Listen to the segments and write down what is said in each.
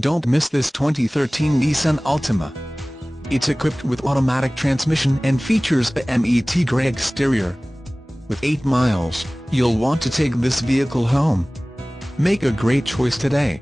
Don't miss this 2013 Nissan Altima. It's equipped with automatic transmission and features a MET grey exterior. With 8 miles, you'll want to take this vehicle home. Make a great choice today.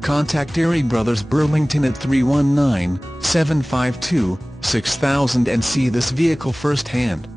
Contact Deery Brothers Burlington at 319-752-6000 and see this vehicle firsthand.